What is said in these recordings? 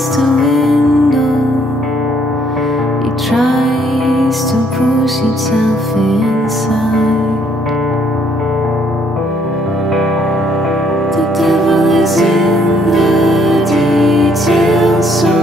against window. It tries to push itself inside. The devil is in the details, so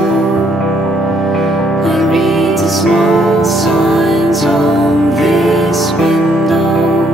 I read the small signs on this window.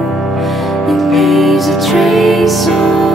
It leaves a trace on.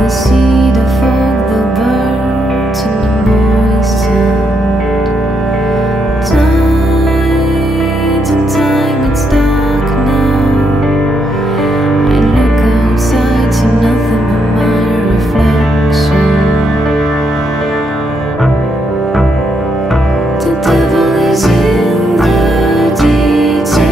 The seed of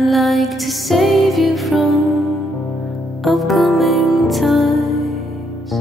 I'd like to save you from upcoming tides,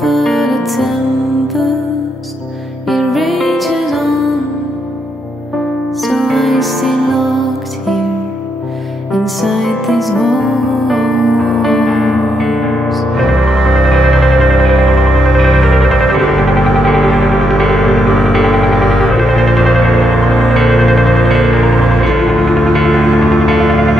but a tempest it rages on. So I stay locked here inside these walls.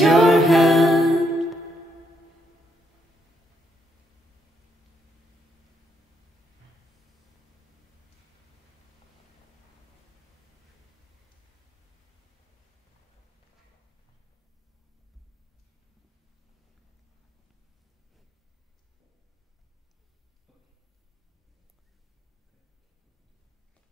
your hand.